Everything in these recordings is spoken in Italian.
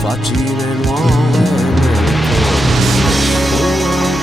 faccine nuove nel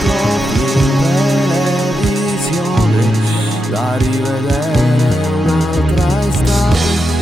corso, televisione, la rivedere un'altra estate,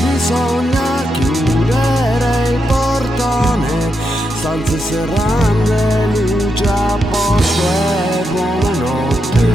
bisogna chiudere il portone, stanze serrande, luce a posto e buonanotte,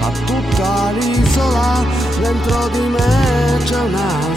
a tutta l'isola dentro di me c'è un'altra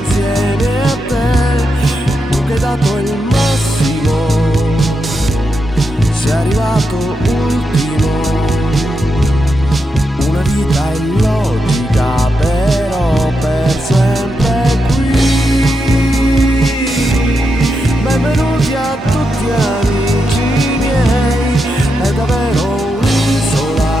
benvenuti a tutti amici miei, è davvero un'isola,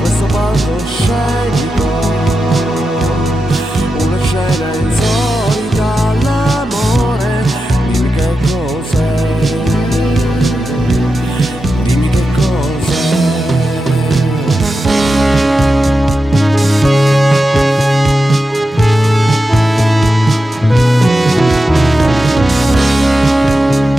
questo palcoscenico.